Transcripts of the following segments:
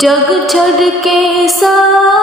जग छड़ के सारा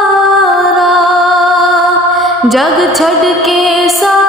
जग छड़ के सारा।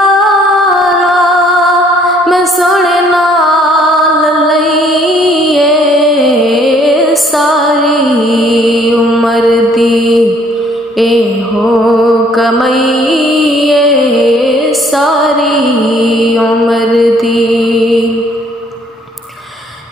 सारी उमर दी ए हो कमैये सारी उमर दी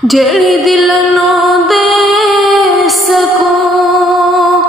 जेड़ी दिल नो दे सकूँ,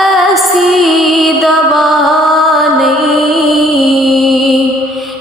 ऐसी दवा नहीं।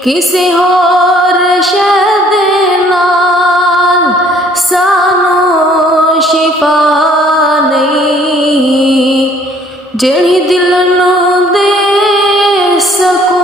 किसी होर शहद जेड़ी दे सकूँ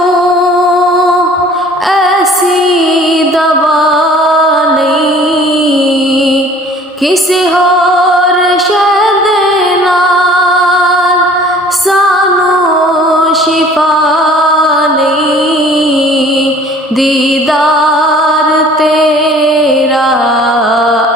ऐसी दवा नहीं। किसी नहीं। दीदार तेरा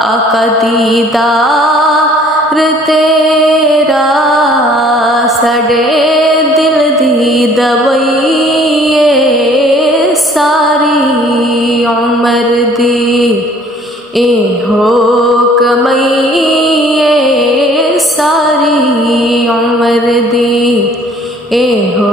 आका दीदार तेरा सड़े दिल दी दबईए सारी उमर दी। ए हो कमैये सारी उमर दी। ए हो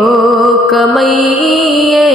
कमैये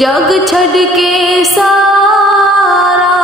जग छड़ के सारा,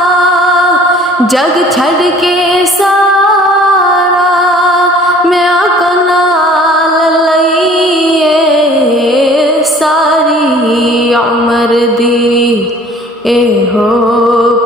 जग छड़ के सारा मरदी ए हो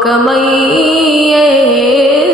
कमैये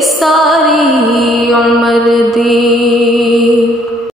सारी उम्र दी